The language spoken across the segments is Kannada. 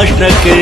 ನಂಬಿಕೆ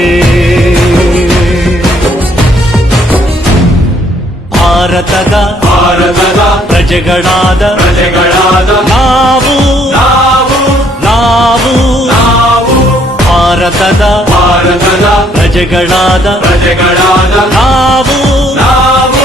ಭಾರತದ ಭಾರತದ ಪ್ರಜೆಗಳಾದ ಪ್ರಜೆಗಳಾದ ನಾವು ನಾವು ನಾವು ನಾವು ಭಾರತದ ಭಾರತದ ಪ್ರಜೆಗಳಾದ ಪ್ರಜೆಗಳಾದ ನಾವು ನಾವು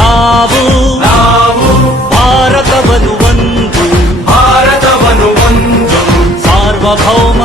ನಾವು ನಾವು ಭಾರತವನ್ನು ಒಂದು ಭಾರತವನ್ನು ಒಂದು ಸಾರ್ವಭೌಮ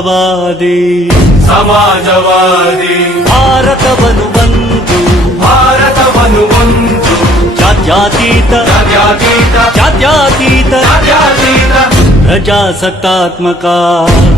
ಸಮಾಜವಾದಿ ಸಮಾಜವಾದಿ ಭಾರತವನ್ನು ಒಂದು ಭಾರತವನ್ನು ಒಂದು ಜಾತ್ಯತೀತ ಜಾತ್ಯತೀತ ಜಾತ್ಯತೀತ ಜಾತ್ಯತೀತ ಪ್ರಜಾಸತ್ತಾತ್ಮಕ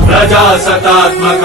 ಪ್ರಜಾಸತ್ತಾತ್ಮಕ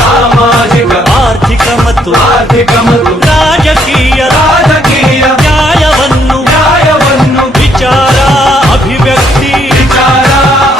ಸಾಮಾಜಿಕ ಆರ್ಥಿಕ ಮತ್ತು ಆರ್ಥಿಕ ಮತ್ತು ರಾಜಕೀಯ ರಾಜಕೀಯ ನ್ಯಾಯವನ್ನು ನ್ಯಾಯವನ್ನು ವಿಚಾರ ಅಭಿವ್ಯಕ್ತಿ ವಿಚಾರ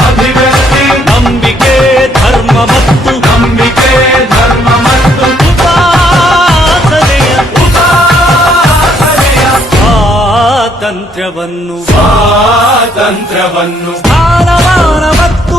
ಅಭಿವ್ಯಕ್ತಿ ನಂಬಿಕೆ ಧರ್ಮ ಮತ್ತು ನಂಬಿಕೆ ಧರ್ಮ ಮತ್ತು ಉಪಾಸನೆಯ ಉಪಾಸನೆಯ ಸ್ವಾತಂತ್ರ್ಯವನ್ನು ಸ್ವಾತಂತ್ರ್ಯವನ್ನು ಸ್ಥಾನಮಾನ ಮತ್ತು